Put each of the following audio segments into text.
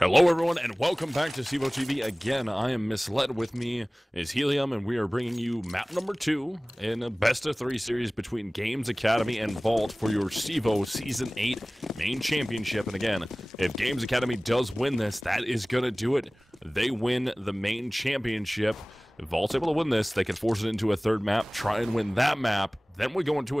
Hello, everyone, and welcome back to CEVO TV. Again, I am misled. With me is Helium, and we are bringing you map number two in a best of three series between Games Academy and Vault for your CEVO Season 8 main championship. And again, if Games Academy does win this, that is going to do it. They win the main championship. If Vault's able to win this, they can force it into a third map, try and win that map. Then we go into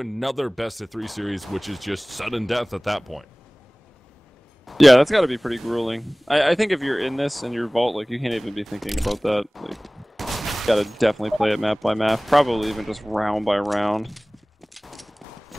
another best of three series, which is just sudden death at that point. Yeah, that's got to be pretty grueling. I, I, think if you're in this and you're Vault, like, you can't even be thinking about that. Like, gotta definitely play it map by map, probably even just round by round.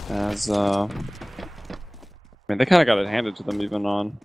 As, uh... I mean, they kind of got it handed to them even on,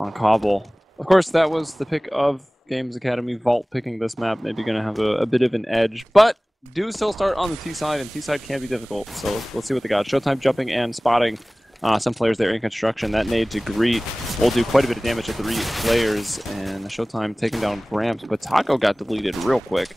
on Cobble. Of course, that was the pick of Games Academy. Vault picking this map, maybe gonna have a, a bit of an edge, but do still start on the T side, and T side can be difficult, so let's see what they got. Showtime jumping and spotting uh, some players there in construction. That nade to Greet will do quite a bit of damage to three players, and Showtime taking down Gramps, but Taco got deleted real quick.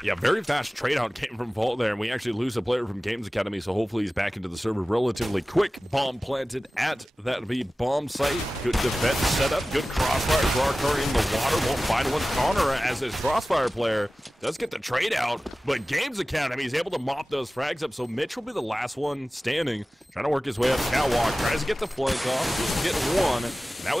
Yeah, very fast trade out came from Vault there, and we actually lose a player from Games Academy, so hopefully he's back into the server relatively quick. Bomb planted at that B bomb site. Good defense setup, good crossfire. Rarkar in the water, won't find one. Connor, as his crossfire player, does get the trade out, but Games Academy is able to mop those frags up, so Mitch will be the last one standing, trying to work his way up catwalk, tries to get the flank off, just get one. Now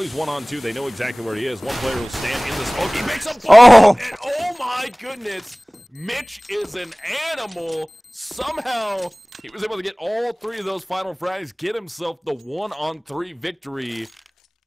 he's one on two. They know exactly where he is. One player will stand in the smoke. He makes a oh! and oh my goodness, Mitch is an animal. Somehow, he was able to get all three of those final frags, get himself the one-on-three victory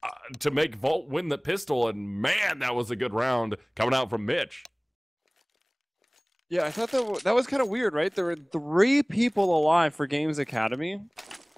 uh, to make Vault win the pistol. And man, that was a good round coming out from Mitch. Yeah, I thought that that was kind of weird, right? There were three people alive for Games Academy,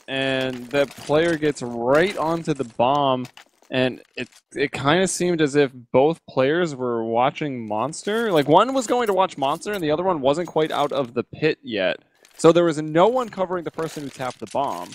and that player gets right onto the bomb and it it kind of seemed as if both players were watching Monster. Like one was going to watch Monster, and the other one wasn't quite out of the pit yet. So there was no one covering the person who tapped the bomb.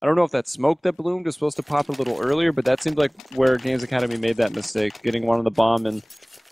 I don't know if that smoke that bloomed was supposed to pop a little earlier, but that seemed like where Games Academy made that mistake, getting one on the bomb and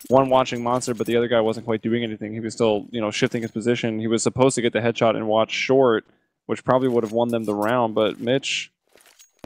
one watching Monster, but the other guy wasn't quite doing anything. He was still, you know, shifting his position. He was supposed to get the headshot and watch short, which probably would have won them the round, but Mitch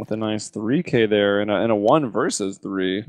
with a nice 3k there and a, and a 1 versus 3.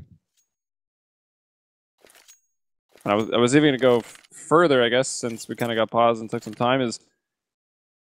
I was, I was even going to go further, I guess, since we kind of got paused and took some time, is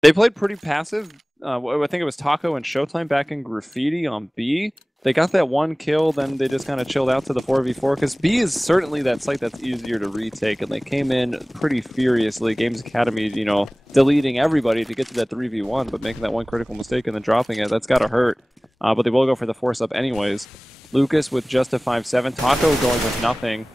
they played pretty passive. Uh, I think it was Taco and Showtime back in Graffiti on B. They got that one kill, then they just kind of chilled out to the 4v4, because B is certainly that site that's easier to retake, and they came in pretty furiously. Games Academy, you know, deleting everybody to get to that 3v1, but making that one critical mistake and then dropping it, that's got to hurt. Uh, but they will go for the force up anyways. Lucas with just a 5-7. Taco going with nothing.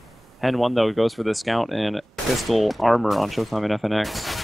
Hen 1, though, goes for the scout and pistol armor on Showtime and FNX.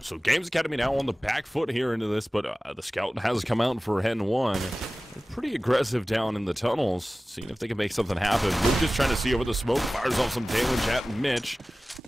So Games Academy now on the back foot here into this, but uh, the scout has come out for Hen 1. They're pretty aggressive down in the tunnels, seeing if they can make something happen. Lucas trying to see over the smoke, fires off some damage at Mitch.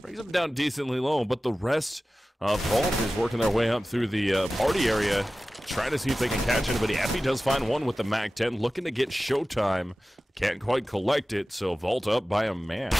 Brings him down decently low, but the rest of Vault is working their way up through the uh, party area, trying to see if they can catch anybody. Effie does find one with the MAC-10, looking to get Showtime. Can't quite collect it, so Vault up by a man.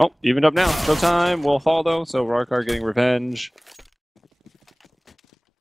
Oh, evened up now. Showtime will fall though, so Rarkar getting revenge.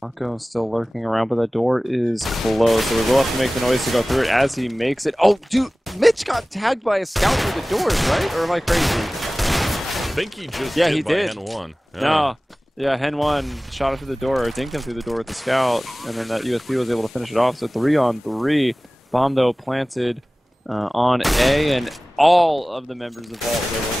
Marco still lurking around, but that door is closed, so we will have to make the noise to go through it as he makes it. Oh, dude, Mitch got tagged by a scout through the doors, right? Or am I crazy? I think he just yeah, he did. Hen 1. Yeah. No, yeah, Hen 1 shot it through the door, or dinked him through the door with the scout, and then that USP was able to finish it off. So three on three. Bomb, though, planted uh, on A, and all of the members of Vault were able to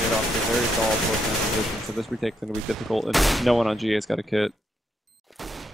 get off to a very solid fourth position. So this retake is going to be difficult, and no one on GA's got a kit.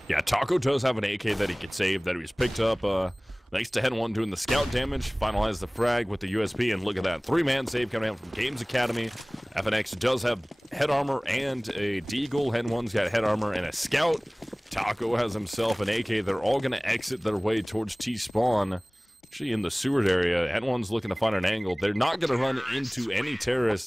Yeah, Taco does have an AK that he could save that he was picked up. Uh, thanks to Hen 1 doing the scout damage, finalize the frag with the USP, and look at that. Three-man save coming out from Games Academy. FNX does have head armor and a Deagle. Hen 1's got head armor and a scout. Taco has himself an AK. They're all going to exit their way towards T-spawn actually in the Seward area. Hen 1's looking to find an angle. They're not going to run into any terrorists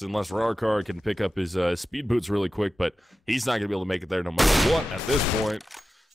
unless Rarkar can pick up his uh, speed boots really quick, but he's not going to be able to make it there no matter what at this point.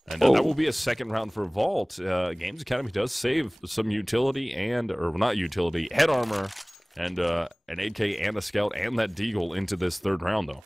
And uh, oh. that will be a second round for Vault. Uh, Games Academy does save some utility and, or not utility, head armor and uh, an AK and a scout and that Deagle into this third round, though.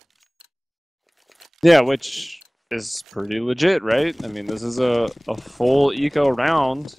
Yeah, which is pretty legit, right? I mean, this is a, a full eco round,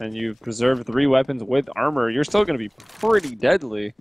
and you've preserved three weapons with armor. You're still going to be pretty deadly.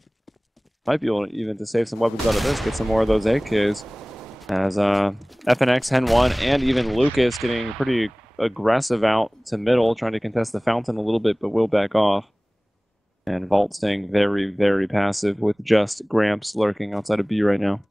Might be able to, even to save some weapons out of this, get some more of those AKs. As uh, FNX, Hen 1, and even Lucas getting pretty aggressive out to middle, trying to contest the fountain a little bit, but will back off. And Vault staying very, very passive with just Gramps lurking outside of B right now.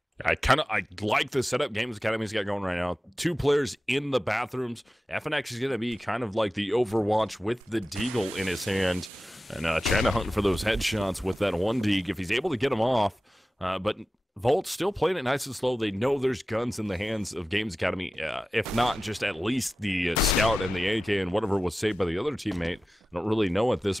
I kind of I like the setup Games Academy's got going right now. Two players in the bathrooms. FNX is going to be kind of like the Overwatch with the Deagle in his hand and uh, trying to hunt for those headshots with that one Deagle if he's able to get him off. Uh, but Vault's still playing it nice and slow. They know there's guns in the hands of Games Academy, uh, if not just at least the uh, Scout and the AK and whatever was saved by the other teammate. I don't really know at this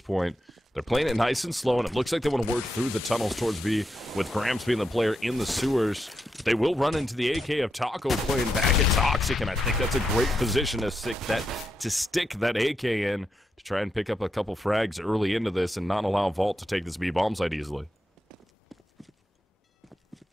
point. They're playing it nice and slow, and it looks like they want to work through the tunnels towards B, with Gramps being the player in the sewers. They will run into the AK of Taco playing back at Toxic, and I think that's a great position to stick that to stick that AK in to try and pick up a couple frags early into this and not allow Vault to take this B bomb site easily.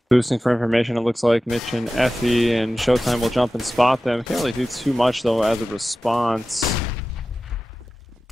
Boosting for information, it looks like Mitch and Effie and Showtime will jump and spot them. Can't really do too much, though, as a response.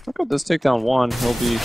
Look at this takedown one. He'll be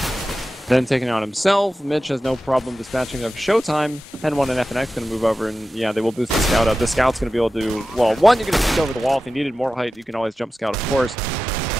then taking out himself. Mitch has no problem dispatching of Showtime. Hen 1 and FNX going to move over, and yeah, they will boost the scout up. The scout's going to be able to do, well, one, you're going to over the wall. If you needed more height, you can always jump scout, of course.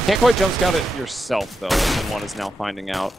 Can't quite jump scout it yourself, though, Hen 1 is now finding out.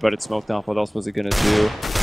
But it's smoked off. What else was he going to do?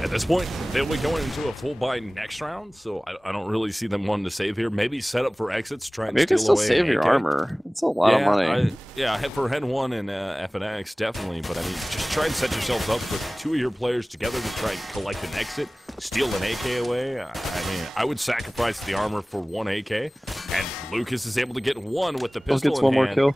At this point, they'll be going into a full buy next round, so I, I, don't really see them wanting to save here. Maybe set up for exits, try and Maybe steal still away save your armor. It's a lot yeah, of money. I, yeah, for Hen 1 and uh, FNX, definitely. But I mean, just try and set yourselves up with two of your players together to try and collect an exit, steal an AK away. I, I mean, I would sacrifice the armor for one AK, and Lucas is able to get one with the pistol. gets one hand. more kill.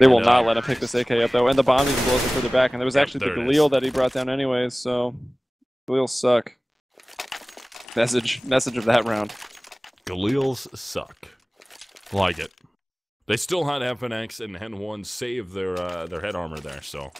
They will And, not uh, let him pick this AK up, though. And the bomb even blows it further back. And there was actually the there is. Galil that he brought down anyways, so... Galil suck. Message message of that round. Galil's suck. Like it. They still had FNX and Hen 1 save their uh, their head armor there, so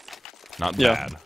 not Yeah. bad.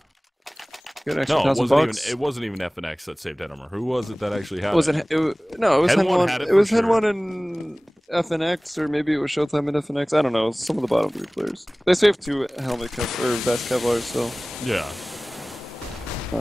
Good extra No, it wasn't even bucks. it wasn't even FNX that saved head armor. Who was it that actually had was it? it, it no, it was Hen Hen one one. it It, was Hen one and FNX, or maybe it was Showtime and FNX. I don't know. Some of the bottom three players. They saved two helmet Kev- or vest Kevlar, so Yeah.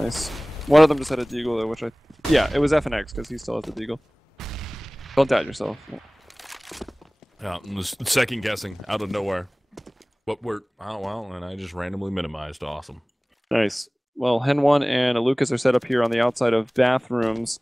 nice. One of them just had a deagle though, which I yeah, it was F and X, because he still has the deagle. Don't doubt yourself. Yeah, second guessing out of nowhere. But we're oh well, and I just randomly minimized. Awesome. Nice. Well, Hen 1 and Lucas are set up here on the outside of bathrooms.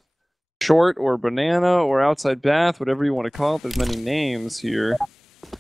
Short or banana or outside bath, whatever you want to call it. There's many names here.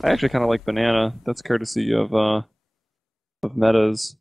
I actually kind of like banana. That's courtesy of uh of metas.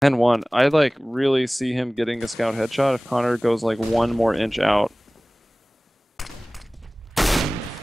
Hen 1, I like really see him getting a scout headshot if Connor goes like one more inch out.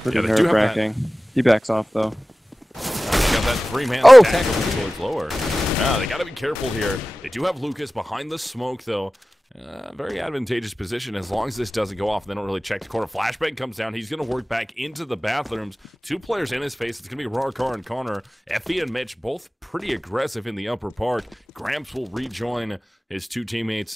Pretty Yeah, they do have nerve wracking. He backs off though. Got that three man Oh, stack towards lower. Yeah, they got to be careful here. They do have Lucas behind the smoke though. Uh, very advantageous position as long as this doesn't go off. They don't really check the corner. Flashbang comes down. He's going to work back into the bathrooms. Two players in his face. It's going to be Rarkar and Connor. Effie and Mitch both pretty aggressive in the upper park. Gramps will rejoin his two teammates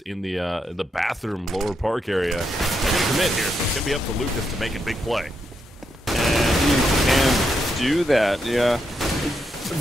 in the uh, the bathroom lower park area. They're going to commit here, so it's going to be up to Lucas to make a big play. And he can do that, yeah.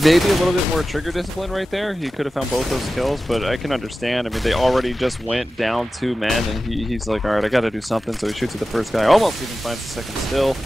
Maybe a little bit more trigger discipline right there. He could have found both those kills, but I can understand. I mean, they already just went down two men, and he, he's like, all right, I got to do something. So he shoots at the first guy. Almost even finds the second still.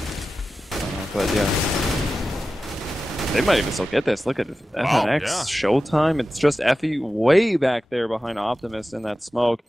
Uh, but yeah. They might even still get this. Look at FNX, Wow, yeah. Showtime. It's just Effie way back there behind Optimus in that smoke.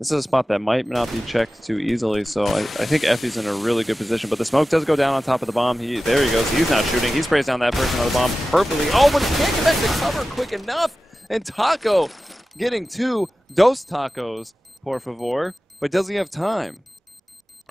This is a spot that might not be checked too easily, so I, I think Effie's in a really good position. But the smoke does go down on top of the bomb. He There he goes. He's not shooting. He sprays down that person on the bomb perfectly. Oh, but he can't get back to cover quick enough. And Taco getting two Dos Tacos, por favor. But does he have time?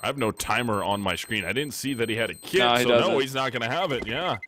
I have no timer on my screen. I didn't see that he had a kit, No, so no, doesn't. he's not going to have it. Yeah.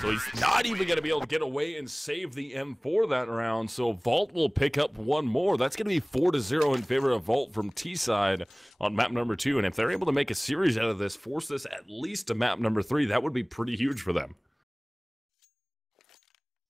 So he's not even going to be able to get away and save the M4 that round. So Vault will pick up one more. That's going to be 4 to 0 in favor of Vault from T side on map number 2. And if they're able to make a series out of this, force this at least to map number 3, that would be pretty huge for them.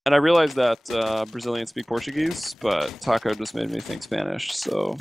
And I realize that uh, Brazilians speak Portuguese, but Taco just made me think Spanish, so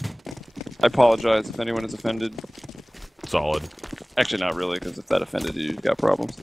I apologize if anyone is offended. Solid. Actually, not really, because if that offended you, you've got problems.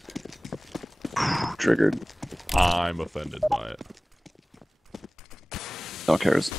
Triggered. I'm offended by it. No cares.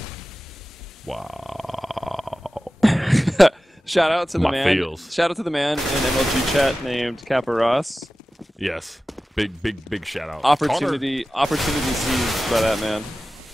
Wow. Shout out to the My man. feels. Shout out to the man in MLG chat named Kappa Ross. Yes. Big, big, big shout out. Opportunity, opportunity seized by that man.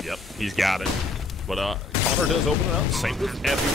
Yep, he's got it. But uh, Connor does open it up. Same with Effie.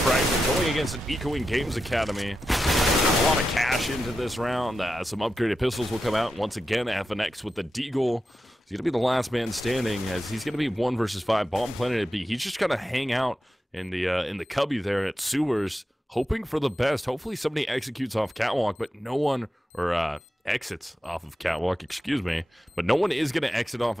Frags going against an Ecoing Games Academy. A lot of cash into this round. Uh, some upgraded pistols will come out. Once again, FNX with the Deagle. He's going to be the last man standing as he's going to be one versus five. Bomb Planet at B. He's just going to hang out in the uh, in the cubby there at Sewers, hoping for the best. Hopefully somebody executes off Catwalk, but no one, or uh, exits off of Catwalk, excuse me. But no one is going to exit off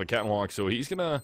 of Catwalk, so he's going to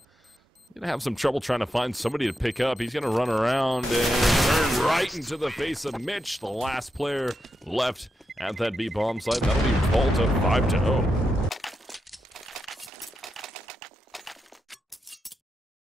Gonna have some trouble trying to find somebody to pick up. He's gonna run around and turn right into the face of Mitch, the last player left at that B bomb site. That'll be Volta 5 to 0.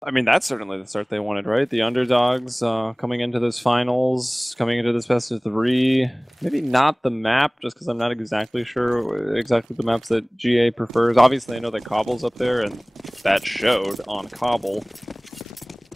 I mean, that's certainly the start they wanted, right? The underdogs uh, coming into this finals, coming into this best of three. Maybe not the map, just because I'm not exactly sure exactly the maps that GA prefers. Obviously, I know that Cobble's up there, and that showed on Cobble.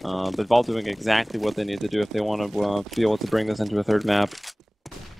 Uh, but Vault doing exactly what they need to do if they want to uh, be able to bring this into a third map.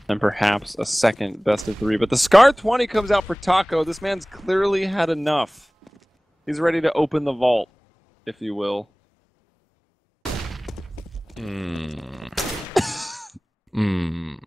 And perhaps a second best of three. But the SCAR-20 comes out for Taco. This man's clearly had enough. He's ready to open the vault if you will. Mmm. Mmm.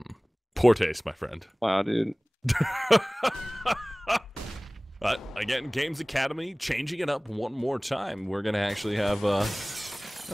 Poor taste, my friend. Wow, dude. But again, Games Academy changing it up one more time. We're gonna actually have uh,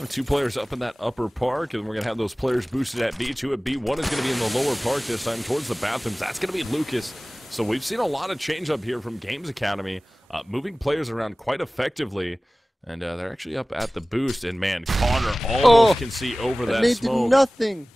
two players up in that upper park, and we're gonna have those players boosted at B. Two at B. One is gonna be in the lower park this time, towards the bathrooms. That's gonna be Lucas. So we've seen a lot of change up here from Games Academy, uh, moving players around quite effectively. And uh, they're actually up at the boost, and man, Connor almost Oh, can see over that And they smoke. did nothing.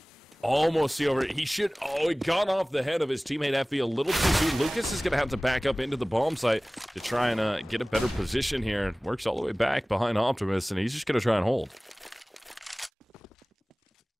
Almost see over it. He should. Oh, he got off the head of his teammate Effie a little too soon. Lucas is going to have to back up into the bomb site to try and uh, get a better position here. Works all the way back behind Optimus, and he's just going to try and hold.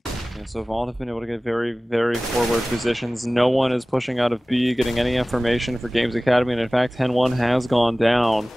Yeah, so Vault have been able to get very, very forward positions. No one is pushing out of B, getting any information for Games Academy, and in fact, Hen 1 has gone down.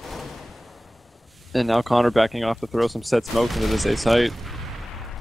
And now Connor backing off to throw some set smoke into this A site.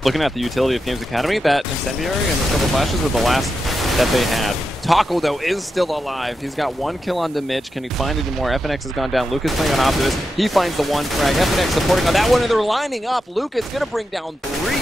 Looking at the utility of Games Academy, that Incendiary and a couple flashes were the last that they had. Taco, though, is still alive. He's got one kill on the Mitch. Can he find any more? FNX has gone down. Lucas playing on Optimus. He finds the one frag. FNX supporting on that one, and they're lining up. Lucas going to bring down three.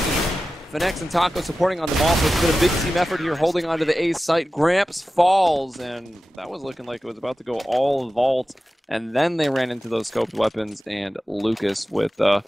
FNX and Taco supporting on the ball, so it's been a big team effort here holding onto the A site. Gramps falls, and that was looking like it was about to go all vault. And then they ran into those scoped weapons, and Lucas with uh,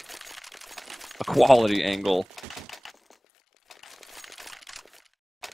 a quality angle.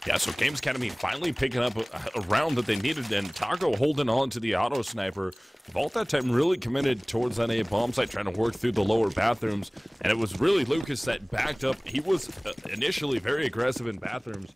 Yeah, so Games Academy finally picking up a, round that they needed, and Taco holding on to the auto sniper. Vault that time really committed towards that A bomb site, trying to work through the lower bathrooms, and it was really Lucas that backed up. He was uh, initially very aggressive in bathrooms.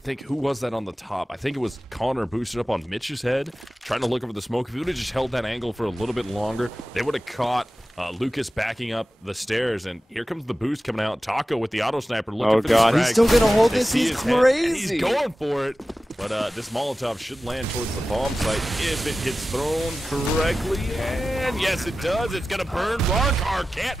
I think who was that on the top? I think it was Connor boosted up on Mitch's head, trying to look over the smoke. If he would have just held that angle for a little bit longer, they would have caught uh, Lucas backing up the stairs. And here comes the boost coming out. Taco with the auto sniper looking Oh for god, this he's still gonna hold They this. He's his head, crazy. He's going for it. But uh, this Molotov should land towards the bomb site if it gets thrown correctly. And yes, it does. It's going to burn. Rarkar can't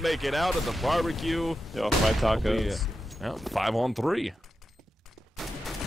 make it out of the barbecue. Yo, five Be, uh, tacos. yeah, five on three.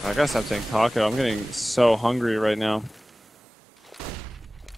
I gotta stop saying taco. I'm getting so hungry right now.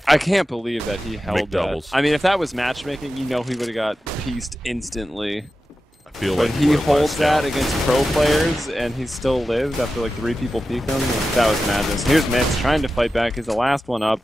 I can't believe that he held that. McDoubles. I mean, if that was matchmaking, you know he would have got pieced instantly. I feel But like he we're holds that against pro players, and he still lives after like three people peek him. That was madness. Here's Mitch trying to fight back. He's the last one up.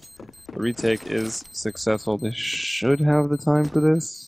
The retake is successful. They should have the time for this.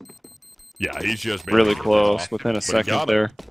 Yeah, he's just Really close, within a second there. it.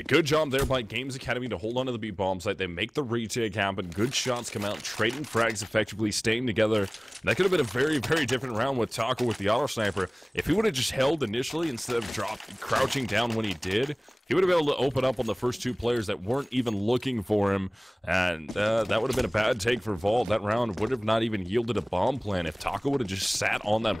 Good job there by Games Academy to hold onto the B bomb site. They make the retake happen. Good shots come out, trading frags effectively, staying together. That could have been a very, very different round with Taco with the auto sniper. If he would have just held initially instead of drop crouching down when he did, he would have been able to open up on the first two players that weren't even looking for him, and uh, that would have been a bad take for Vault. That round would have not even yielded a bomb plan if Taco would have just sat on that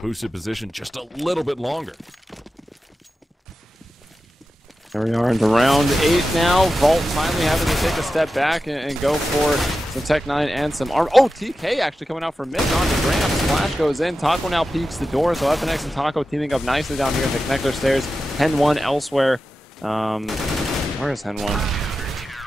boosted position just a little bit longer. There we are into round eight now. Vault finally having to take a step back and, and go for some Tec-9 and some arm. Oh, TK actually coming out for mid on the Graham. Splash goes in. Taco now peeks the door. So FNX and Taco teaming up nicely down here at the connector stairs. Hen 1 elsewhere. Um, where is Hen 1?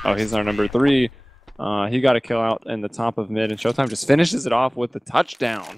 Oh, he's our number three. Uh, he got a kill out in the top of mid, and Showtime just finishes it off with the touchdown.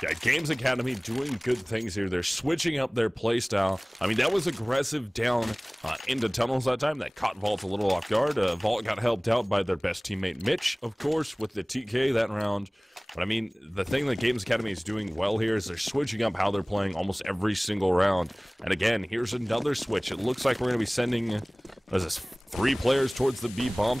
Yeah, Games Academy doing good things here. They're switching up their playstyle. I mean, that was aggressive down uh, into tunnels that time. That caught Vault a little off guard. Uh, Vault got helped out by their best teammate, Mitch, of course, with the TK that round. But I mean, the thing that Games Academy is doing well here is they're switching up how they're playing almost every single round. And again, here's another switch. It looks like we're going to be sending, what is this, three players towards the B bomb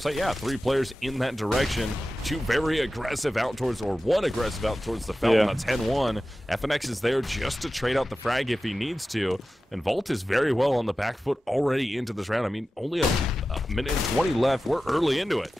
site? Yeah, three players in that direction. Two very aggressive out towards, or one aggressive out towards the fountain. Yeah. That's Hen 1. FNX is there just to trade out the frag if he needs to. And Vault is very well on the back foot already into this round. I mean, only a, a minute and 20 left. We're early into it.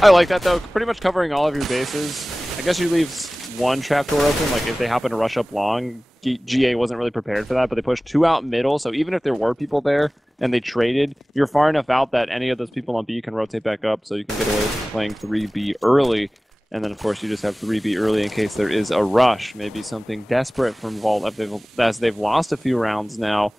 I like that though. Pretty much covering all of your bases. I guess you leave one trapdoor open, like if they happen to rush up long. G- GA wasn't really prepared for that, but they pushed two out middle. So even if there were people there and they traded, you're far enough out that any of those people on B can rotate back up, so you can get away with playing 3B early. And then of course you just have 3B early in case there is a rush, maybe something desperate from Vault as they've, as they've lost a few rounds now.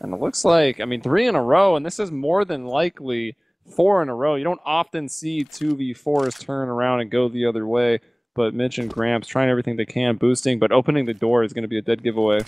And it looks like, I mean, three in a row, and this is more than likely four in a row. You don't often see 2v4s turn around and go the other way, but Mitch and Gramps trying everything they can, boosting, but opening the door is going to be a dead giveaway.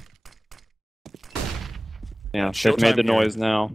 Yeah, they've made Showtime the here. noise now.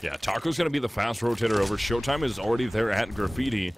Yeah, Taco's going to be the fast rotator over. Showtime is already there at Graffiti.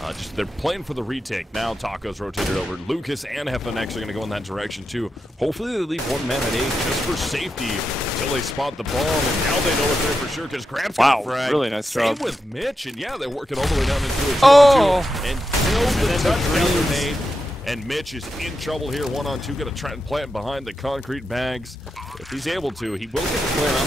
Uh, just They're playing for the retake. Now Taco's rotated over. Lucas and FNX are going to go in that direction too. Hopefully they leave one man at eight just for safety until they spot the bomb. And now they know it's there for sure because Gramps Wow, got frag. really nice Same job. with Mitch. And yeah, they're working all the way down into it. Oh! And until the touchdown dreams. Grenade. And Mitch is in trouble here, one on two. Going to try and plant behind the concrete bags. If he's able to, he will get the clear out.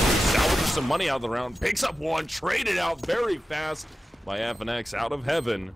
He salvages some money out of the round. Picks up one, traded out very fast by FNX out of heaven.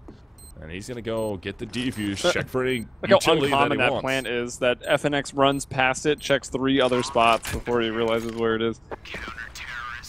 And he's going to go get the defuse, check for any Look how utility that he that, wants. plant is. That FNX runs past it, checks three other spots before he realizes where it is.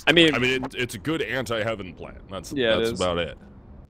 I mean, I mean, it, it's a good anti-heaven plant. That's, Yeah, that's is. about it.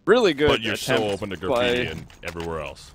really good. But you're so open to by- graffiti and everywhere else.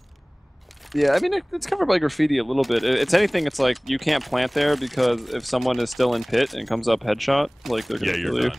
Yeah, I mean it, it's covered by graffiti a little bit. It- It's anything. It's like you can't plant there because if someone is still in pit and comes up headshot, like they're gonna Yeah, kill done.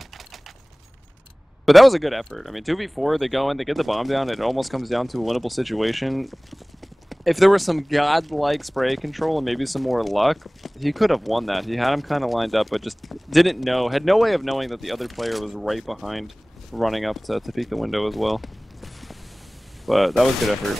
But that was a good effort. I mean, two v four, they go in, they get the bomb down. It almost comes down to a winnable situation. If there was some godlike spray control and maybe some more luck, he could have won that. He had him kind of lined up, but just didn't know, had no way of knowing that the other player was right behind, running up to, to peek the window as well. But that was good effort.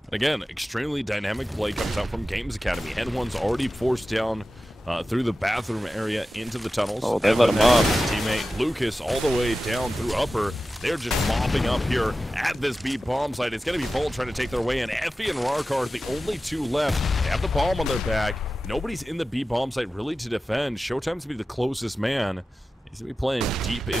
Again, extremely dynamic play comes out from Games Academy. Hen 1's already forced down uh, through the bathroom area into the tunnels. Oh, they let him up. Teammate Lucas all the way down through upper. They're just mopping up here at this B bomb site. It's going to be Vault trying to take their way in. Effie and Rarkar are the only two left. They have the bomb on their back. Nobody's in the B bomb site really to defend. Showtime's to be the closest man. He's going to be playing deep in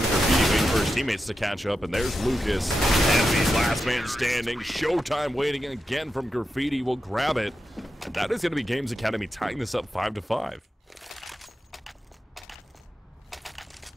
graffiti, waiting for his teammates to catch up. And there's Lucas. Effie, last man standing. Showtime waiting again from graffiti. will grab it. And that is going to be Games Academy tying this up 5 to 5.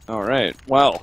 All right. Well,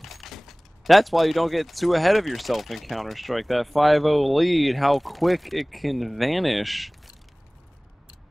that's why you don't get too ahead of yourself in Counter Strike. That 5-0 lead, how quick it can vanish.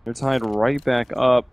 They're tied right back up.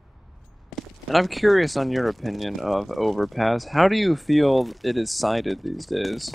And I'm curious on your opinion of Overpass. How do you feel it is sided these days?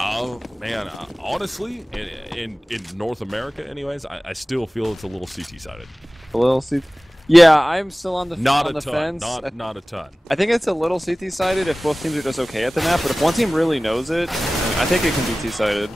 Oh man, uh, honestly, in, in in North America, anyways, I, I still feel it's a little CT sided. A little CT. Yeah, I'm still on the Not on a the ton. fence. Not I, not a ton. I think it's a little CT sided if both teams are just okay at the map. But if one team really knows it, I think it can be T sided.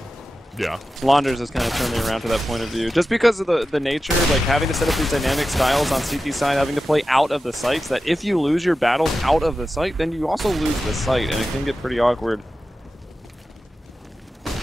Yeah. Launders has kind of turned me around to that point of view. Just because of the, the nature, like having to set up these dynamic styles on CT side, having to play out of the sites, that if you lose your battles out of the site, then you also lose the site, and it can get pretty awkward.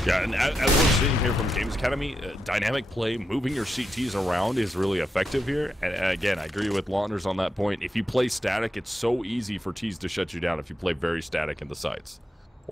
Yeah, and as, we're seeing here from Games Academy, uh, dynamic play, moving your CTs around is really effective here. And, and again, I agree with Launders on that point. If you play static, it's so easy for Ts to shut you down if you play very static in the sites.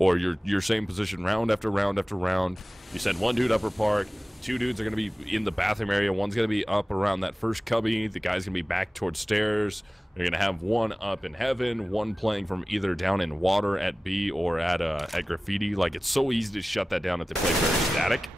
Or your your same position round after round after round. You send one dude upper park, Two dudes are going to be in the bathroom area. One's going to be up around that first cubby. The guy's going to be back towards stairs. They're going to have one up in heaven, one playing from either down in water at B or at uh, at graffiti. Like, it's so easy to shut that down if they play very static.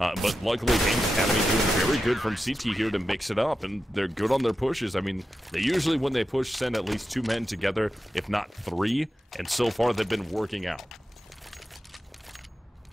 Uh, but luckily, Games Academy doing very good from CT here to mix it up, and they're good on their pushes. I mean, they usually, when they push, send at least two men together, if not three, and so far they've been working out.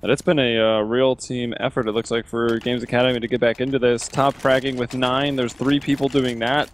And it's been a uh, real team effort, it looks like, for Games Academy to get back into this. Top fragging with nine. There's three people doing that.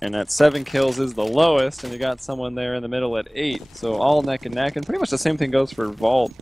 And at seven kills is the lowest, and you got someone there in the middle at eight. So all neck and neck, and pretty much the same thing goes for Vault.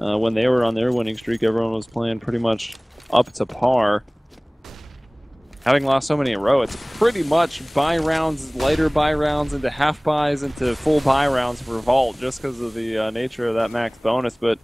Uh, when they were on their winning streak, everyone was playing pretty much up to par. Having lost so many in a row, it's pretty much buy rounds, lighter buy rounds into half buys into full buy rounds for Vault, just because of the uh, nature of that max bonus. But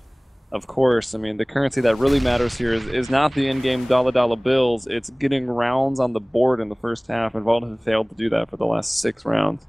of course, I mean, the currency that really matters here is, is not the in-game dollar dollar bills, it's getting rounds on the board in the first half, and Vault have failed to do that for the last six rounds.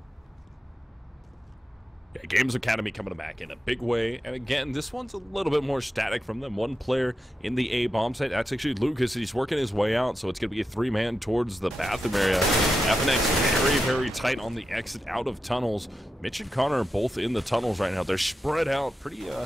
Games Academy coming back in a big way. And again, this one's a little bit more static from them. One player in the A bomb site. That's actually Lucas. He's working his way out, so it's going to be a three-man towards the bathroom area. FNX very, very tight on the exit out of tunnels. Mitch and Connor are both in the tunnels right now. They're spread out pretty, uh,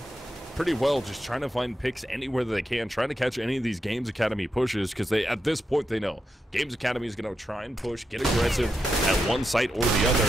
pretty well, just trying to find picks anywhere that they can, trying to catch any of these Games Academy pushes, because they at this point they know Games Academy is going to try and push, get aggressive at one site or the other,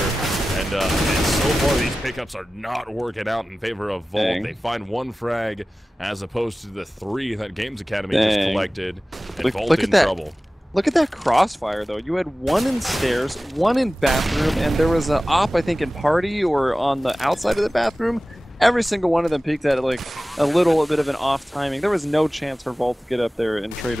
and, uh, and so far these pickups are not working out in favor of Vault. Dang. They find one frag as opposed to the three that Games Academy Dang. just collected, and Look- Vault look in at that. trouble. Look at that crossfire, though. You had one in stairs, one in bathroom, and there was an op, I think, in party or on the outside of the bathroom. Every single one of them peaked at like a little bit of an off timing. There was no chance for Vault to get up there and trade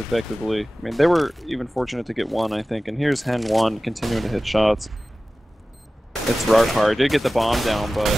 effectively. I mean, they were even fortunate to get one, I think. And here's Hen one continuing to hit shots. It's Rarkar. Did get the bomb down, but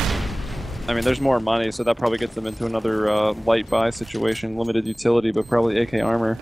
I mean, there's more money, so that probably gets them into another uh, light buy situation, limited utility, but probably AK armor.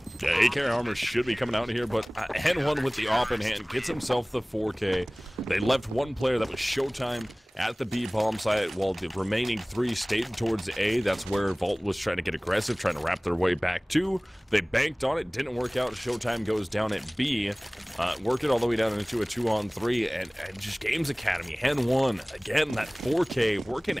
Yeah, AK armor should be coming out here, but uh, Hen one with the op in hand gets himself the 4K. They left one player that was Showtime at the B bomb site, while the remaining three stayed towards A. That's where Vault was trying to get aggressive, trying to wrap their way back to. They banked on it, didn't work out. Showtime goes down at B, uh, working all the way down into a two on three, and, and just Games Academy, Hen one again. That 4K working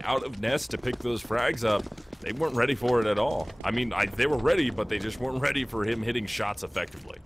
out of nest to pick those frags up. They weren't ready for it at all. I mean, I, they were ready, but they just weren't ready for him hitting shots effectively.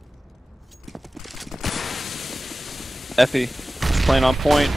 Effie playing on point.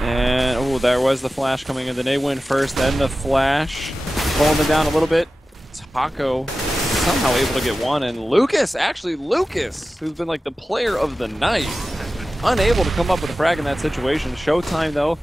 And, oh, there was the flash coming in. Then they win first, then the flash. Pulling them down a little bit. Taco somehow able to get one. And Lucas, actually Lucas, who's been like the player of the night, unable to come up with a frag in that situation. Showtime, though,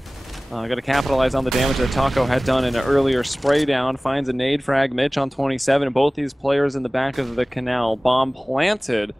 uh, got to capitalize on the damage that Taco had done in an earlier spray down. Finds a nade frag. Mitch on 27. Both these players in the back of the canal. Bomb planted.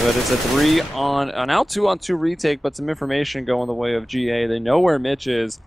But it's a three on an out two on two retake, but some information going the way of GA. They know where Mitch is,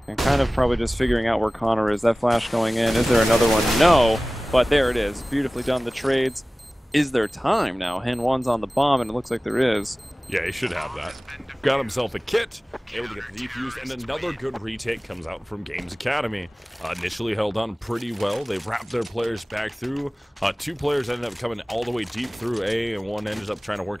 and kind of probably just figuring out where Connor is. That flash going in. Is there another one? No, but there it is. Beautifully done. The trades. Is there time now? Hen one's on the bomb, and it looks like there is. Yeah, he should have that. Got himself a kit, able to get the defuse, and another good retake comes out from Games Academy. Uh, initially held on pretty well. They wrapped their players back through. Uh, two players ended up coming all the way deep through A, and one ended up trying to work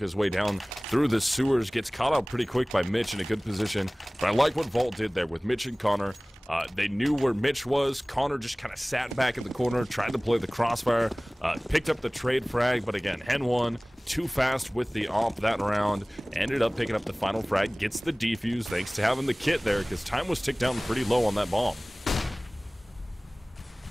his way down through the sewers. Gets caught out pretty quick by Mitch in a good position. But I like what Vault did there with Mitch and Connor. Uh, they knew where Mitch was. Connor just kind of sat back in the corner, tried to play the crossfire, uh, picked up the trade frag, but again, Hen one. Too fast with the op that round. Ended up picking up the final frag, gets the defuse thanks to having the kit there, because time was ticked down pretty low on that bomb.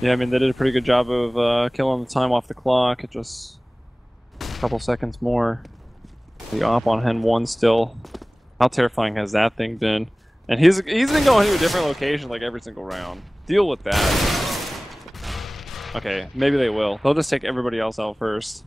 Yeah, I mean they did a pretty good job of uh, killing the time off the clock. It just a couple seconds more. The op on Hen one still. How terrifying has that thing been? And he's he's been going to a different location like every single round. Deal with that. Okay, maybe they will. They'll just take everybody else out first.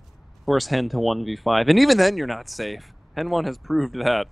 Force Hen to 1v5. And even then you're not safe. Hen 1 has proved that.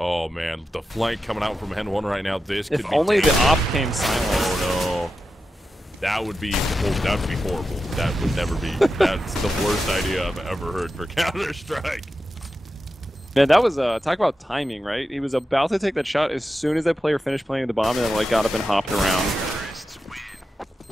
Oh man, the flank coming out from Hen 1 right now, this If could be only the dangerous. op came silent. Oh no. That would be oh, that would be horrible. That would never be. That's the worst idea I've ever heard for Counter Strike. Man, that was uh talk about timing, right? He was about to take that shot as soon as that player finished playing the bomb and then like got up and hopped around.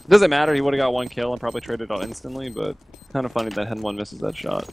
Doesn't matter. He would have got one kill and probably traded out instantly, but kind of funny that Hen One misses that shot.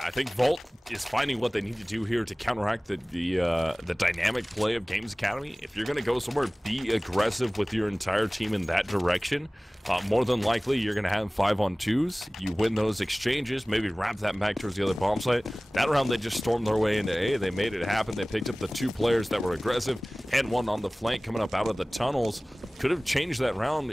I think Vault is finding what they need to do here to counteract the the, uh, the dynamic play of Games Academy. If you're going to go somewhere, be aggressive with your entire team in that direction. Uh, more than likely, you're going to have five on twos. You win those exchanges, maybe wrap that back towards the other bomb site. That round, they just stormed their way into A. They made it happen. They picked up the two players that were aggressive and one on the flank coming up out of the tunnels. Could have changed that round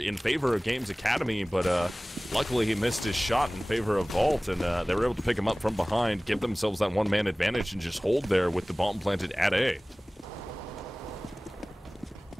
in favor of Games Academy, but uh, luckily he missed his shot in favor of Vault, and uh, they were able to pick him up from behind, give themselves that one-man advantage, and just hold there with the bomb planted at A.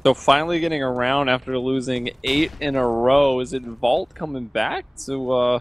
So finally getting around after losing eight in a row. Is it Vault coming back to uh,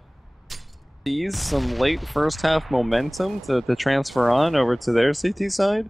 seize some late first half momentum to, to transfer on over to their CT side?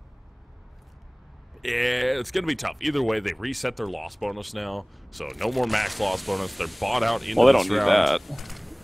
Yeah, it's going to be tough. Either way, they reset their loss bonus now, so no more max loss bonus. They're bought out into Well, they don't round. that.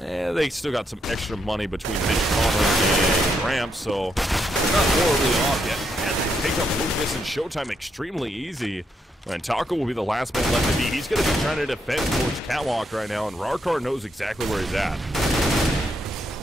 Eh, they still got some extra money between Mitch Connor and Gramps, so they're not horribly off yet. And they pick up Lucas and Showtime extremely easy. And Taco will be the last man left to be. He's going to be trying to defend towards Catwalk right now, and Rarkar knows exactly where he's at.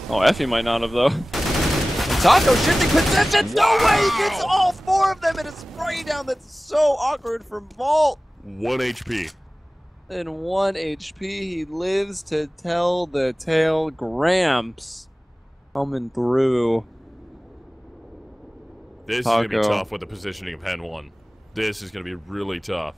Oh, Effie might not have, though. Taco shifting positions! No way! He gets all four of them in a spray down that's so awkward from Vault! One HP. And one HP, he lives to tell the tale. Gramps coming through. This is going to be tough with the positioning of Hen 1. This is going to be really tough.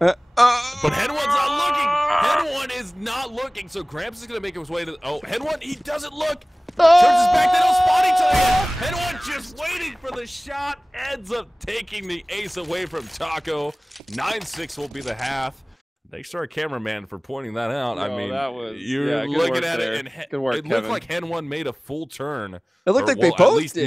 Uh, uh, But Hen 1's not looking! Hen 1 is not looking, so Gramps is going to make his way to... Oh, Hen 1, he doesn't look! Turns his back, they don't spot each other yet! Hen 1 just waiting for the shot, ends up taking the ace away from Taco. 9-6 will be the half. Thanks to our cameraman for pointing that out. I mean, that was- you're yeah, looking at there. it, and he- Good work, it looked like Hen 1 made a full turn. It looked or, like they well, both at least did.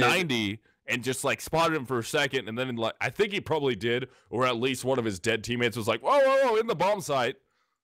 90 and just like spotted him for a second and then like I think he probably did or at least one of his dead teammates was like whoa whoa whoa in the bomb site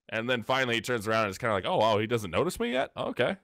and then finally he turns around and it's kind of like oh wow he doesn't notice me yet okay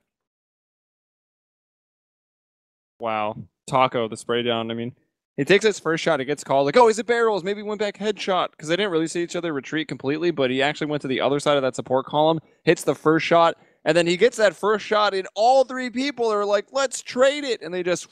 Wow. Taco, the spray down. I mean, he takes his first shot. It gets called like, oh, is it barrels? Maybe went back headshot because they didn't really see each other retreat completely, but he actually went to the other side of that support column, hits the first shot, and then he gets that first shot, and all three people are like, let's trade it. And they just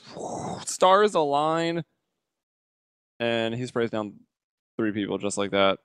stars align. And he sprays down three people just like that.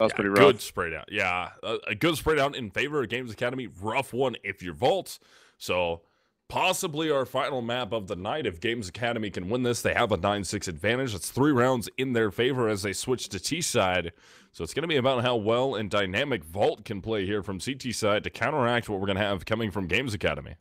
That was Yeah, pretty rough. good spray down yeah a, a good spray down in favor of Games Academy rough one if you're Vault so possibly our final map of the night. If Games Academy can win this they have a 9-6 advantage. That's three rounds in their favor as they switch to T side so it's going to be about how well and dynamic Vault can play here from CT side to counteract what we're going to have coming from Games Academy.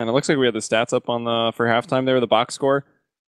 And it looks like we had the stats up on the for halftime there, the box score.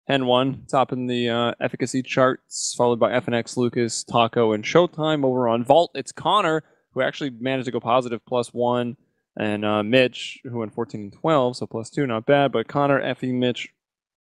Hen one, top in the uh, efficacy charts, followed by FNX, Lucas, Taco, and Showtime. Over on Vault, it's Connor, who actually managed to go positive plus one, and uh, Mitch, who went 14 and 12, so plus two, not bad. But Connor, Effie, Mitch,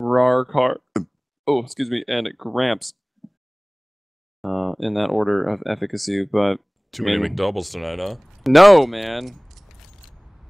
Rarkar, oh, excuse me, and Gramps uh, in that order of efficacy. But too many. McDoubles tonight huh no, man.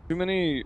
Too many.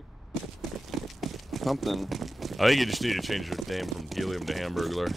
Something. I think you just need to change your name from Helium to Hamburglar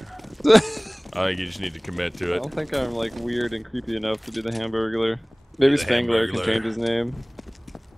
I think you just need to commit to it I don't think I'm like weird and creepy enough to do the Hamburglar. Maybe Spangler can change his name.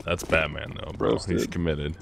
That's Batman though bro he's committed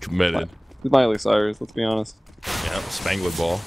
committed He's Miley Cyrus, let's be honest. Yeah, Spangler Ball.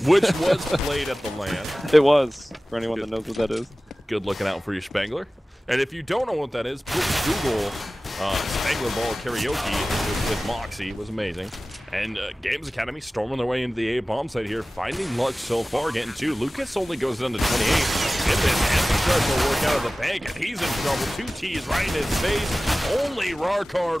Which was played at the land. It was, for anyone Good. that knows what that is. Good looking out for you, Spangler. And if you don't know what that is, please Google uh, Spangler Ball karaoke with, with Moxie. Was amazing. And uh, Games Academy storming their way into the A bomb site here, finding luck so far, getting two. Lucas only goes down to 28. If this anti charge will work out of the bank, and he's in trouble. Two T's right in his face. Only Rarkar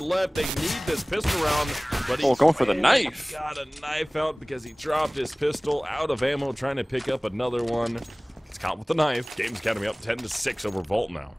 left. They need this pistol round, but Oh, he's going for the knife. Got a knife out because he dropped his pistol out of ammo, trying to pick up another one. It's caught with the knife. Games Academy up 10 to 6 over Vault now.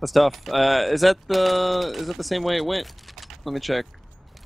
That's tough. Uh, is that the is that the same way it went? Let me check.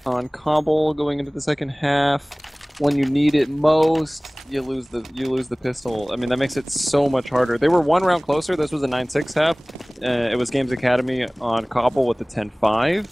On Cobble going into the second half, when you need it most, you lose the you lose the pistol. I mean that makes it so much harder. They were one round closer. This was a 9-6 half. Uh, it was Games Academy on Cobble with the 10-5.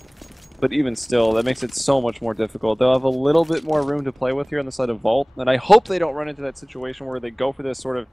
But even still, that makes it so much more difficult. They'll have a little bit more room to play with here on the side of Vault, and I hope they don't run into that situation where they go for this sort of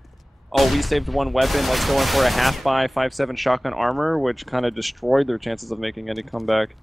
oh, we saved one weapon, let's go in for a half by 5-7 shotgun armor, which kind of destroyed their chances of making any comeback.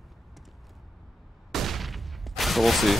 So we'll see.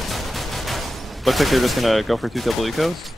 Looks like they're just gonna go for two double ecos.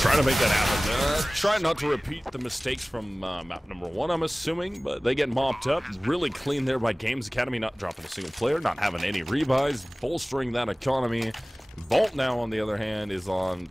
Trying to make that happen. Uh, try not to repeat the mistakes from uh, map number one, I'm assuming, but they get mopped up. Really clean there by Games Academy, not dropping a single player, not having any rebuys, bolstering that economy. Vault now, on the other hand, is on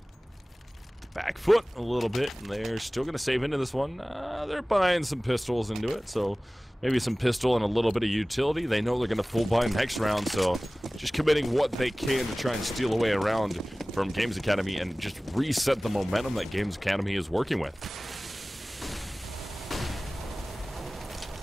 back foot a little bit, and they're still going to save into this one. Uh, they're buying some pistols into it, so maybe some pistol and a little bit of utility. They know they're going to full buy next round, so just committing what they can to try and steal away around from Games Academy and just reset the momentum that Games Academy is working with.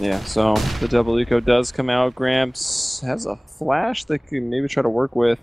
Yeah, so the double eco does come out. Gramps has a flash they can maybe try to work with.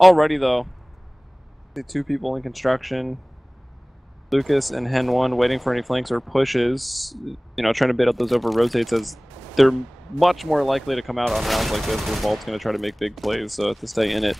Already though, the two people in construction, Lucas and Hen One, waiting for any flanks or pushes. You know, trying to bait out those over rotates as they're much more likely to come out on rounds like this where Vault's going to try to make big plays. So to stay in it,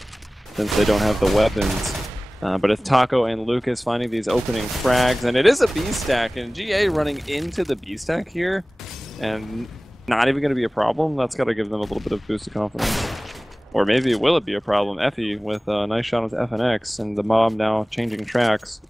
since they don't have the weapons. Uh, but it's Taco and Lucas finding these opening frags, and it is a B stack, and GA running into the B stack here, and not even going to be a problem. That's got to give them a little bit of boost of confidence. Or maybe will it be a problem? Effie with uh, a nice shot with FNX, and the mob now changing tracks.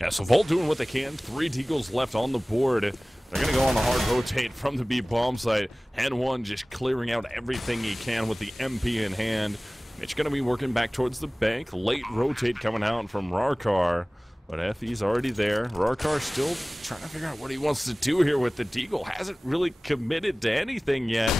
Yeah, so Vault doing what they can. Three Deagles left on the board. They're going to go on a hard rotate from the B bomb site. Hen 1 just clearing out everything he can with the MP in hand. Mitch going to be working back towards the bank. Late rotate coming out from Rarkar. But Effie's already there. Rarkar still trying to figure out what he wants to do here with the Deagle. Hasn't really committed to anything yet.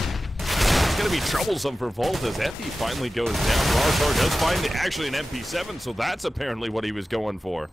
Going to be troublesome for Vault as Effie finally goes down. Rarkar does find actually an MP7, so that's apparently what he was going for.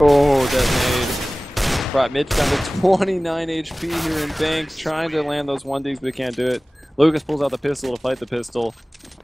Oh, that nade. Brought Mitch down to 29 HP here in Banks, trying to land those 1Ds, but can't do it. Lucas pulls out the pistol to fight the pistol.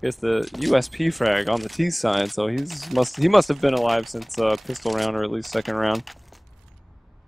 Gets the USP frag on the T side, so he's must he must have been alive since uh, pistol round or at least second round.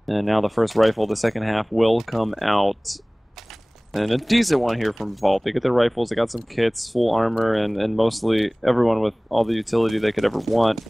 And now the first rifle, the second half will come out. And a decent one here from Vault. They get their rifles, they got some kits, full armor, and, and mostly everyone with all the utility they could ever want.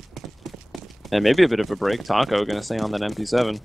And maybe a bit of a break. Taco gonna stay on that MP7.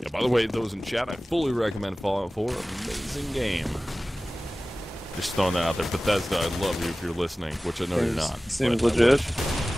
Yeah, by the way, those in chat, I fully recommend Fallout 4. Amazing game. Just throwing that out there. Bethesda, I love you if you're listening, which I know you're not. Seems legit.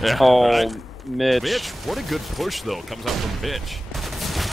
Yeah, Oh, right. Mitch. Mitch, what a good push, though, comes out from Mitch.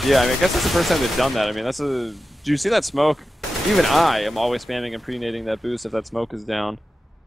Yeah, I mean, I guess that's the first time they've done that. I mean, that's a. Do you see that smoke? Even I am always spamming and pre-nading that boost if that smoke is down.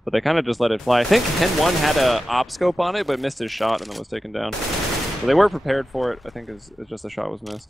But they kind of just let it fly. I think Hen 1 had a op scope on it, but missed his shot and then was taken down. So they were prepared for it. I think it's, just the shot was missed.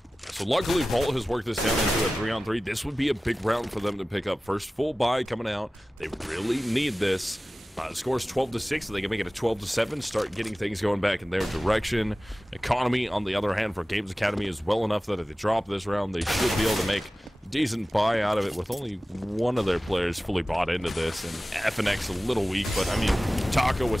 So luckily, Vault has worked this down into a three-on-three. This would be a big round for them to pick up. First full buy coming out. They really need this. Uh, the score's 12 to 6, so they can make it a 12 to 7, start getting things going back in their direction. Economy, on the other hand, for Games Academy is well enough that if they drop this round, they should be able to make decent buy out of it with only one of their players fully bought into this. And FNX a little weak, but I mean, Taco with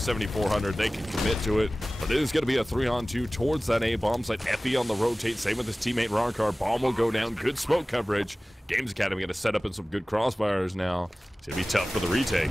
7,400, they can commit to it. But it is going to be a 3 on 2 towards that A bomb site. Effie on the rotate, same with his teammate Rarkar. Bomb will go down, good smoke coverage. Games Academy going to set up in some good crossfires now. It's going to be tough for the retake.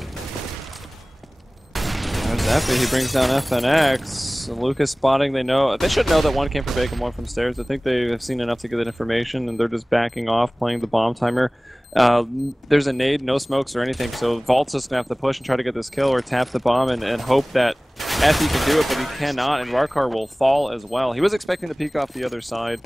There's He brings down FNX. Lucas spotting. They know. They should know that one came from Bacon, one from stairs. I think they have seen enough to get that information, and they're just backing off, playing the bomb timer. Uh, there's a nade, no smokes or anything, so Vault's just gonna have to push and try to get this kill or tap the bomb and, and hope that Effie can do it, but he cannot, and Rarkar will fall as well. He was expecting to peek off the other side,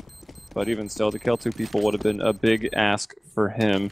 but even still, to kill two people would have been a big ask for him.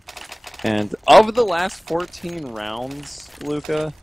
And of the last 14 rounds, Luca,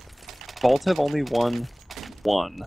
Vault have only won one.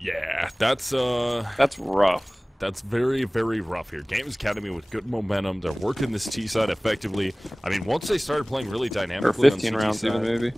Yeah, that's uh That's rough. that's very, very rough here. Games Academy with good momentum. They're working this T side effectively. I mean, once they started playing really Or dynamically 15 on rounds, CT even side, maybe.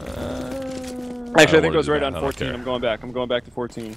uh, Actually, I think it was right on 14. I'm going back. I'm going back to 14.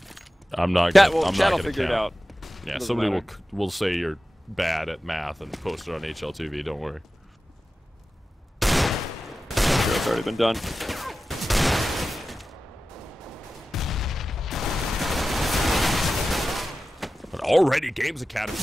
I'm not. Chat, Gonna, well, I'm chat not will gonna figure it out. Yeah, Doesn't somebody will matter. will say you're bad at math and post it on HLTV. Don't worry. It's already been done. But already Games Academy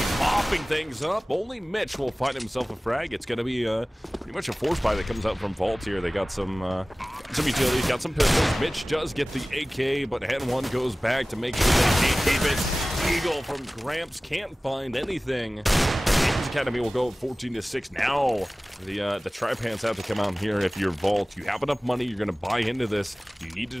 in the round 20, popping things up. Only Mitch will find himself a frag. It's going to be uh, pretty much a force buy that comes out from Vault here. They got some uh, some utilities, got some pistols. Mitch does get the AK, but Hen 1 goes back to make sure they keep it. Eagle from Gramps can't find anything. Games Academy will go 14 to 6. Now the uh, the Tripants have to come out here. If you're Vault, you have enough money, you're going to buy into this. You need to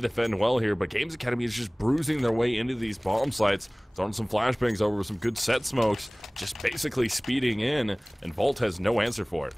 defend well here. But Games Academy is just bruising their way into these bomb sites, throwing some flashbangs over some good set smokes, just basically speeding in. And Vault has no answer for it.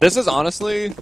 This is honestly,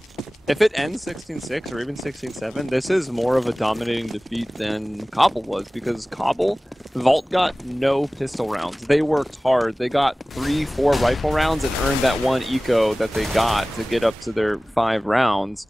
if it ends 16-6 or even 16-7, this is more of a dominating defeat than Cobble was because Cobble, Vault got no pistol rounds. They worked hard. They got three, four rifle rounds and earned that one eco that they got to get up to their five rounds.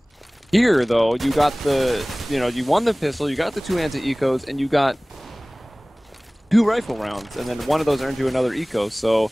Here, though, you got the, you know, you won the pistol, you got the two anti-ecos, and you got two rifle rounds, and then one of those earned you another eco, so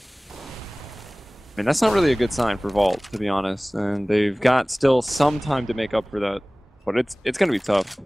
I mean, that's not really a good sign for Vault, to be honest. And they've got still some time to make up for that. But it's it's going to be tough.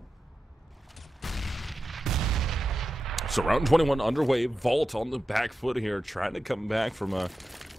So round 21 underway. Vault on the back foot here, trying to come back from a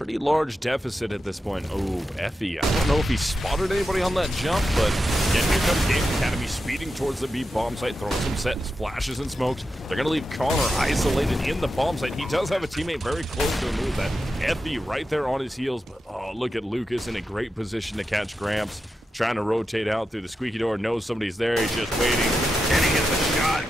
pretty large deficit at this point. Oh, Effie. I don't know if he spotted anybody on that jump, but yeah, here comes Game Academy speeding towards the B bomb site, throwing some sets, flashes and smokes. They're going to leave Connor isolated in the bomb site. He does have a teammate very close to him with that. Effie right there on his heels, but oh, look at Lucas in a great position to catch Gramps. Trying to rotate out through the squeaky door, knows somebody's there. He's just waiting. And he gets the shot.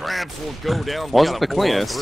Gramps will go down. Wasn't the cleanest.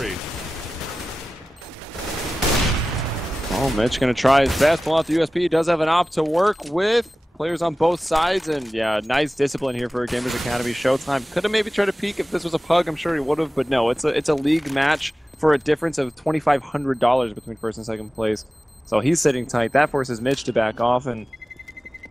Oh, Mitch going to try his best. Pull out the USP. He Does have an op to work with. Players on both sides, and yeah, nice discipline here for Gamers Academy. Showtime could have maybe tried to peek if this was a pug. I'm sure he would have, but no, it's a it's a league match for a difference of twenty five hundred dollars between first and second place. So he's sitting tight. That forces Mitch to back off, and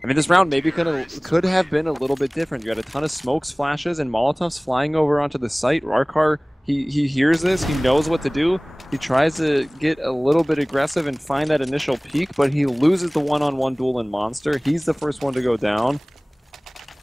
I mean, this round maybe could have, could have been a little bit different. You had a ton of smokes, flashes, and Molotovs flying over onto the site. Rarkar, he, he hears this. He knows what to do. He tries to get a little bit aggressive and find that initial peak, but he loses the one-on-one -on -one duel in Monster. He's the first one to go down.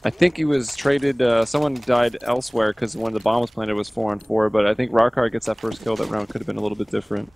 I think he was traded, uh, someone died elsewhere because when the bomb was planted it was 4 on 4, but I think Rarkar gets that first kill. That round could have been a little bit different.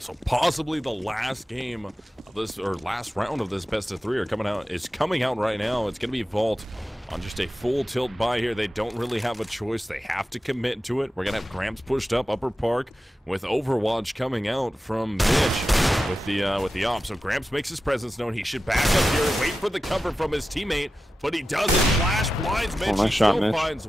So possibly the last game of this, or last round of this best of three are coming out, is coming out right now. It's going to be Vault on just a full tilt buy here. They don't really have a choice. They have to commit to it. We're going to have Gramps pushed up Upper Park with Overwatch coming out from Mitch with the uh, with the op. So Gramps makes his presence known. He should back up here and wait for the cover from his teammate, but he doesn't. Flash blinds Mitch. Oh, nice he shot, still Mitch. finds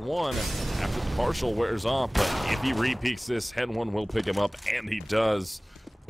one after the partial wears off, but if he repeats this, Hen 1 will pick him up, and he does.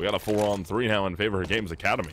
We got a four on three now in favor of Games Academy.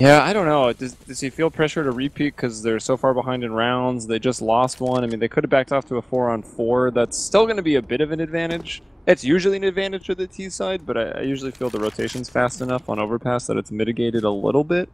Yeah, I don't know. Does, does he feel pressure to repeat because they're so far behind in rounds? They just lost one. I mean, they could have backed off to a four on four. That's still going to be a bit of an advantage. It's usually an advantage for the T side, but I, I usually feel the rotation's fast enough on overpass that it's mitigated a little bit.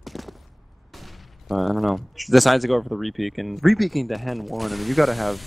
Uh, I don't know. Decides to go for the repeat and repeaking to Hen one. I mean, you got to have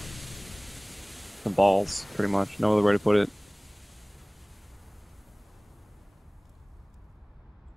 some balls, pretty much. No other way to put it.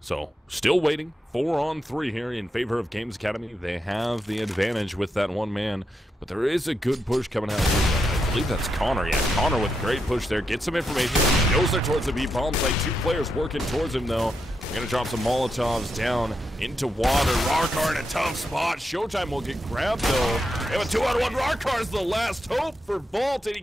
So, still waiting. Four on three here in favor of Games Academy. They have the advantage with that one man, but there is a good push coming out. I believe that's Connor. Yeah, Connor with great push there. Get some information. Goes there towards the B bomb site. Two players working towards him, though. We're going to drop some Molotovs down into water. Rarkar in a tough spot. Showtime will get grabbed, though. They have a two-on-one. Rarkar is the last hope for Vault, and he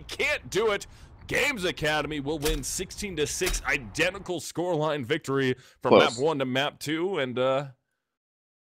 can't do it. Games Academy will win 16 to 6 identical scoreline victory from Close. map 1 to map 2 and uh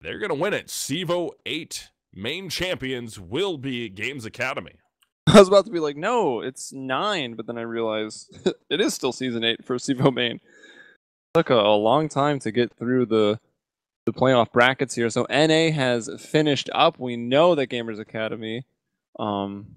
they're going to win it. CEVO 8 main champions will be Games Academy. I was about to be like, "No, it's 9," but then I realized it is still season 8 for CEVO main. Took a, a long time to get through the the playoff brackets here. So NA has finished up. We know that Gamers Academy um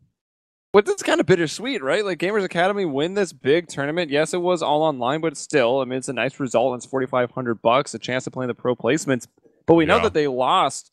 but it's kind of bittersweet, right? Like Gamers Academy win this big tournament. Yes, it was all online, but still, I mean, it's a nice result. It's forty five hundred bucks, a chance to play in the pro placements. But we know that they lost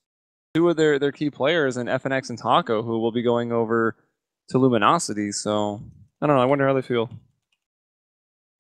two of their their key players in FNX and Taco, who will be going over to Luminosity. So I don't know. I wonder how they feel.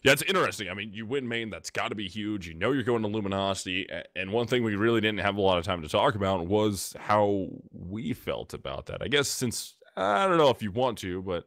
Yeah, it's interesting. I mean, you win main, that's got to be huge. You know you're going to Luminosity. And one thing we really didn't have a lot of time to talk about was how we felt about that. I guess since I don't know if you want to, but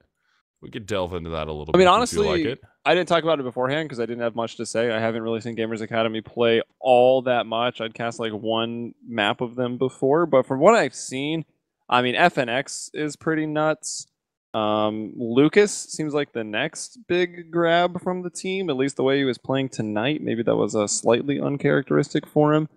we could delve into that a little. Bit. I mean, honestly, like it. I didn't talk about it beforehand because I didn't have much to say. I haven't really seen Gamers Academy play all that much. I'd cast like one map of them before, but from what I've seen, I mean, FNX is pretty nuts. Um, Lucas seems like the next big grab from the team, at least the way he was playing tonight. Maybe that was a slightly uncharacteristic for him.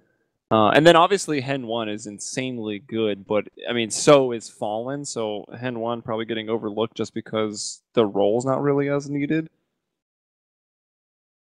Uh, and then obviously Hen 1 is insanely good, but I mean, so is Fallen. So Hen 1 probably getting overlooked just because the role's not really as needed.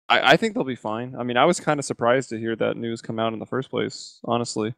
I, I think they'll be fine. I mean, I was kind of surprised to hear that news come out in the first place, honestly.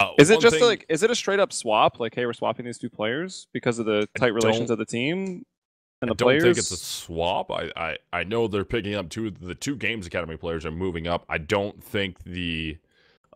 Uh, Is it just thing- like, is it a straight up swap? Like, hey, we're swapping these two players because of the tight relations of the team and I the don't players? think it's a swap. I, I, I know they're picking up two. The two Games Academy players are moving up. I don't think the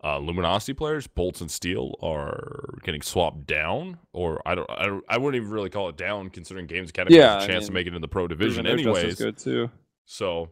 uh, Luminosity players, boltz and Steel, are getting swapped down. Or I don't. I, don't, I wouldn't even really call it down, considering Games Academy Yeah, has a chance to mean, make it in the pro division, they're just as anyways. good too. So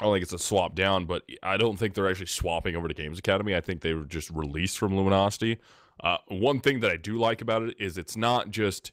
I don't think it's a swap down, but I don't think they're actually swapping over to Games Academy. I think they were just released from Luminosity. Uh, one thing that I do like about it is it's not just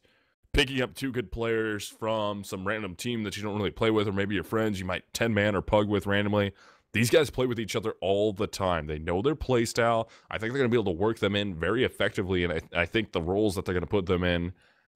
picking up two good players from some random team that you don't really play with, or maybe your friends you might 10 man or pug with randomly. These guys play with each other all the time. They know their play style. I think they're going to be able to work them in very effectively. And I, I think the roles that they're going to put them in,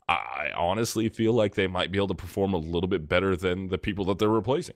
I honestly feel like they might be able to perform a little bit better than the people that they're replacing.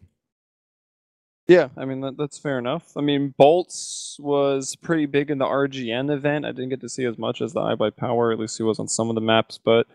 Yeah, I mean that, that's fair enough. I mean, boltz was pretty big in the RGN event. I didn't get to see as much as the Eye by Power. At least he was on some of the maps. But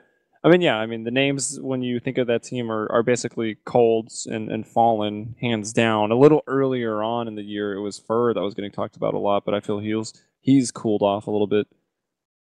I mean, yeah, I mean the names when you think of that team are, are basically Colds and, and Fallen hands down. A little earlier on in the year, it was fer that was getting talked about a lot, but I feel he's he's cooled off a little bit.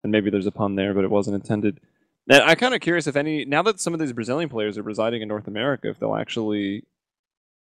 And maybe there's a pun there, but it wasn't intended. And I'm kind of curious if any now that some of these Brazilian players are residing in North America, if they'll actually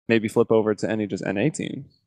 maybe flip over to any just NA teams,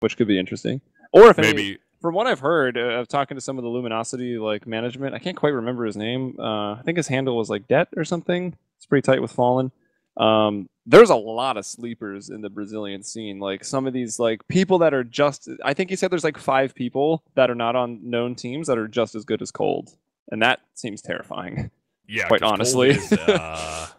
which could be interesting. Or if any, Maybe from what I've heard uh, of talking to some of the Luminosity like management, I can't quite remember his name. Uh, I think his handle was like Det or something. It's pretty tight with Fallen. Um, there's a lot of sleepers in the Brazilian scene. Like some of these like people that are just. I think he said there's like five people that are not on known teams that are just as good as Cold, and that seems terrifying. Yeah, Quite honestly. is, uh,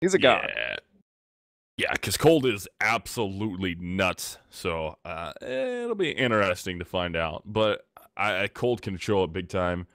He's a god. yeah, yeah, because Cold is absolutely nuts. So uh, it'll be interesting to find out. But I, I Cold can show up big time,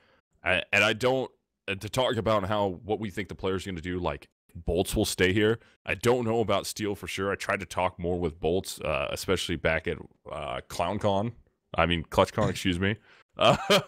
I, and I don't uh, to talk about how what we think the players going to do. Like boltz will stay here. I don't know about Steel for sure. I tried to talk more with boltz, uh, especially back at uh, ClownCon. I mean ClutchCon, excuse me. Uh,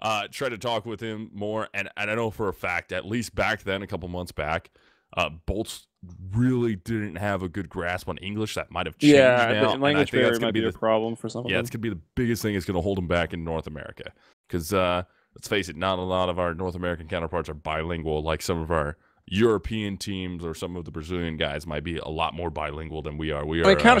uh, tried to talk with him more, and, and I know for a fact, at least back then, a couple months back, uh, boltz really didn't have a good grasp on English. That might have changed Yeah, now. the and I language think barrier that's gonna might be, be a the problem for some of yeah, it's gonna be the biggest thing that's gonna hold them back in North America. Because uh, let's face it, not a lot of our North American counterparts are bilingual, like some of our European teams or some of the Brazilian guys might be a lot more bilingual than we are. We are I mean, uh, Counter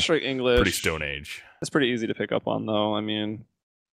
Strike English. pretty Stone Age. It's pretty easy to pick up on, though. I mean,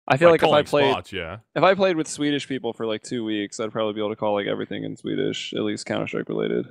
I feel like, if I played spots, yeah, if I played with Swedish people for like two weeks, I'd probably be able to call like everything in Swedish, at least Counter Strike related.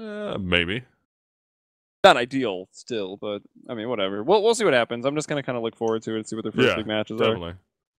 Uh, maybe. Not ideal still, but I mean, whatever. We'll we'll see what happens. I'm just gonna kind of look forward to it, and see what their first Yeah, big matches are. Definitely.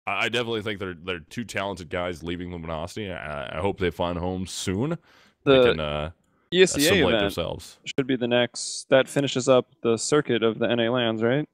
I I definitely think they're they're two talented guys leaving Luminosity. I, I hope they find homes soon. they can uh, ESCA assimilate event themselves. should be the next. That finishes up the circuit of the NA lands, right?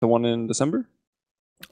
The one in December.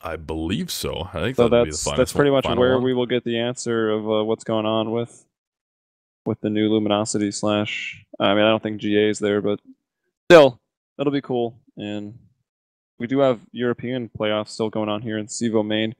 I believe so. I think So the that's that's pretty much where one. we will get the answer of uh, what's going on with with the new Luminosity slash. I mean, I don't think GA is there, but still, that'll be cool. And we do have European playoffs still going on here in CEVO Main.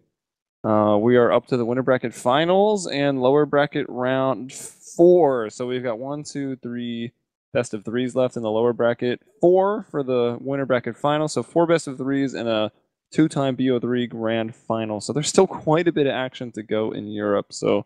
Uh, we are up to the winter bracket finals and lower bracket round four. So we've got one, two, three best of threes left in the lower bracket, four for the winter bracket final. So four best of threes and a two-time BO3 grand final. So there's still quite a bit of action to go in Europe. So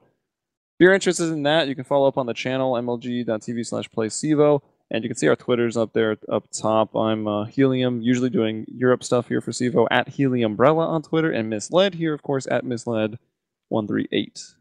if you're interested in that, you can follow up on the channel mlg.tv slash playcevo. And you can see our Twitters up there up top. I'm uh, Helium, usually doing Europe stuff here for CEVO at Heliumbrella on Twitter, and Misled here, of course, at Misled138.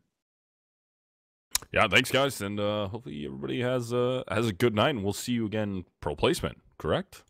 Yeah, thanks guys, and uh, hopefully everybody has uh, has a good night, and we'll see you again pro placement. Correct?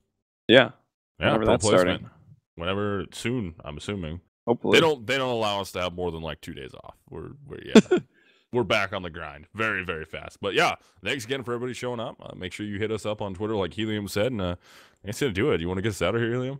Yeah. Yeah, Whenever pro that's starting. Whenever soon, I'm assuming. Hopefully. They don't they don't allow us to have more than like two days off. We're we're yeah. we're back on the grind very very fast. But yeah, thanks again for everybody showing up. Uh, make sure you hit us up on Twitter like Helium said, and uh, that's gonna do it. You want to get us out of here, Helium?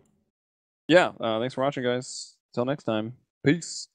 Yeah. Uh, thanks for watching, guys. Until next time. Peace.